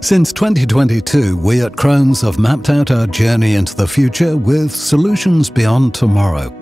Since 2022, we at Krones have mapped out our journey into the future with solutions beyond tomorrow.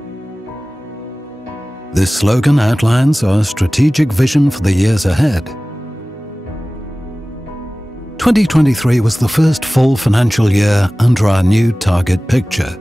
This slogan outlines our strategic vision for the years ahead. 2023 was the first full financial year under our new target picture.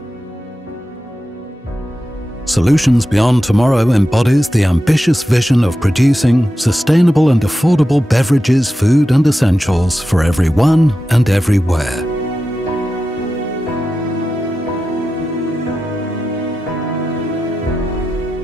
Solutions Beyond Tomorrow embodies the ambitious vision of producing sustainable and affordable beverages, food and essentials for everyone and everywhere.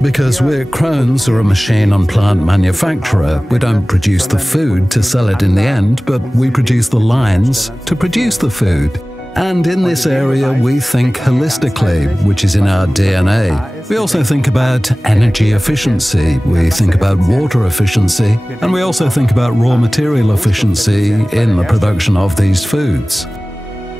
Because we're Krones or a machine and plant manufacturer, we don't produce the food to sell it in the end, but we produce the lines to produce the food. And in this area, we think holistically, which is in our DNA. We also think about energy efficiency, we think about water efficiency, and we also think about raw material efficiency in the production of these foods.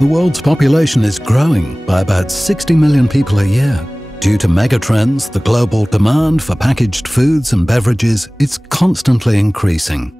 The world's population is growing by about 60 million people a year. Due to megatrends, the global demand for packaged foods and beverages is constantly increasing.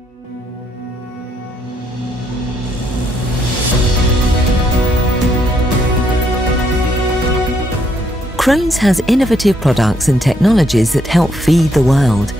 Krones has innovative products and technologies that help feed the world.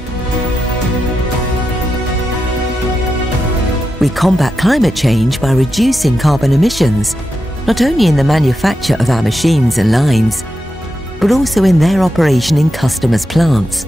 We combat climate change by reducing carbon emissions, not only in the manufacture of our machines and lines, but also in their operation in customers' plants.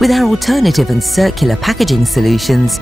With our alternative and circular packaging solutions,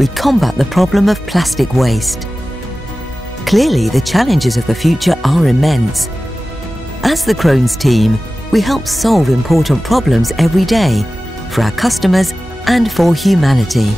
we combat the problem of plastic waste. Clearly, the challenges of the future are immense. As the Krones team, we help solve important problems every day for our customers and for humanity.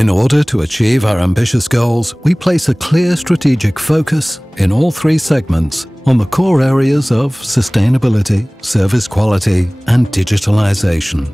In order to achieve our ambitious goals, we place a clear strategic focus in all three segments on the core areas of sustainability, service quality, and digitalization.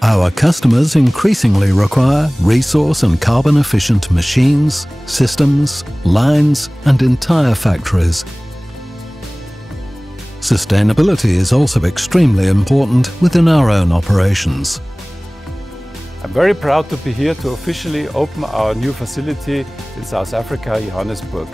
Our customers increasingly require resource and carbon efficient machines, systems, lines, and entire factories. Sustainability is also extremely important within our own operations. I'm very proud to be here to officially open our new facility in South Africa, Johannesburg.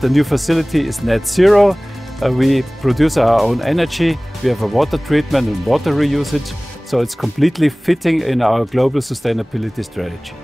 The new facility is net zero. Uh, we produce our own energy. We have a water treatment and water reusage, so it's completely fitting in our global sustainability strategy.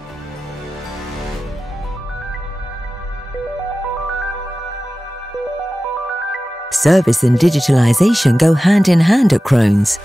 Service and digitalization go hand in hand at Krones.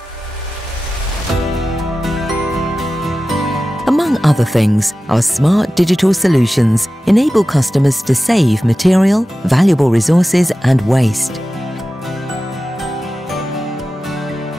Among other things, our smart digital solutions enable customers to save material, valuable resources and waste.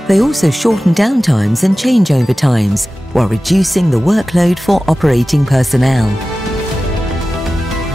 They also shorten downtimes and changeover times while reducing the workload for operating personnel.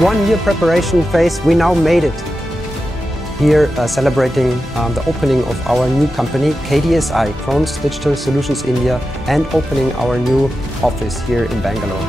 One year preparation phase, we now made it here uh, celebrating um, the opening of our new company, KDSI, Krones Digital Solutions India, and opening our new office here in Bangalore.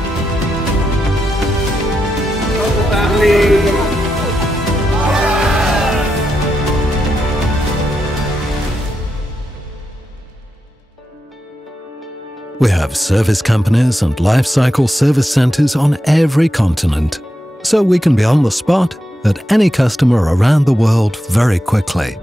We have service companies and life cycle service centers on every continent, so we can be on the spot at any customer around the world very quickly.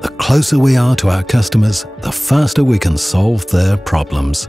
The closer we are to our customers, the faster we can solve their problems.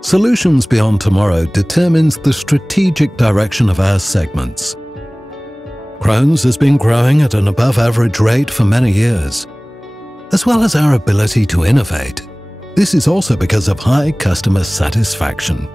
Solutions Beyond Tomorrow determines the strategic direction of our segments. Krones has been growing at an above average rate for many years, as well as our ability to innovate. This is also because of high customer satisfaction.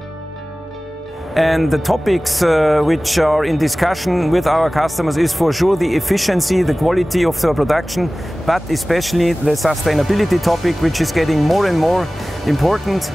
And the topics uh, which are in discussion with our customers is for sure the efficiency, the quality of the production, but especially the sustainability topic, which is getting more and more important.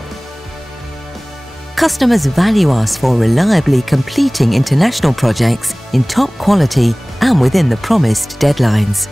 Customers value us for reliably completing international projects in top quality and within the promised deadlines.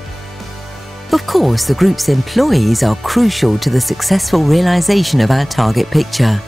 Of course, the group's employees are crucial to the successful realisation of our target picture.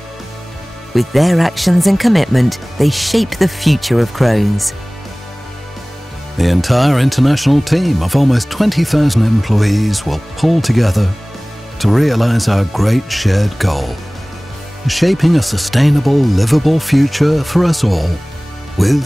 With their actions and commitment, they shape the future of Krones. The entire international team of almost 20,000 employees will pull together to realise our great shared goal, shaping a sustainable, livable future for us all with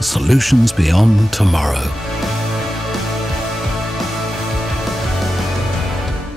solutions beyond tomorrow.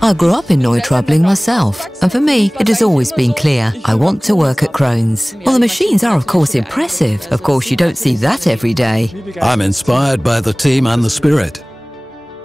I grew up in Neutraubling myself, and for me, it has always been clear I want to work at Krones. Well, the machines are, of course, impressive. Of course, you don't see that every day. I'm inspired by the team and the spirit.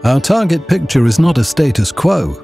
Our target picture is not a status quo,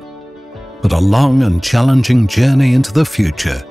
but a long and challenging journey into the future.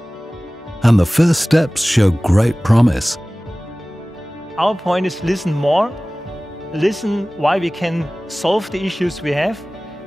And the first steps show great promise. Our point is listen more, listen why we can solve the issues we have,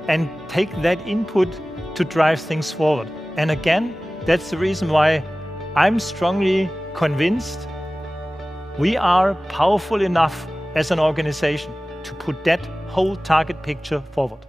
and take that input to drive things forward. And again, that's the reason why I'm strongly convinced we are powerful enough as an organization to put that whole target picture forward.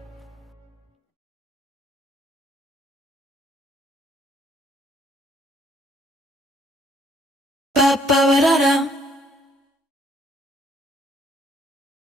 Ba ba ba da da.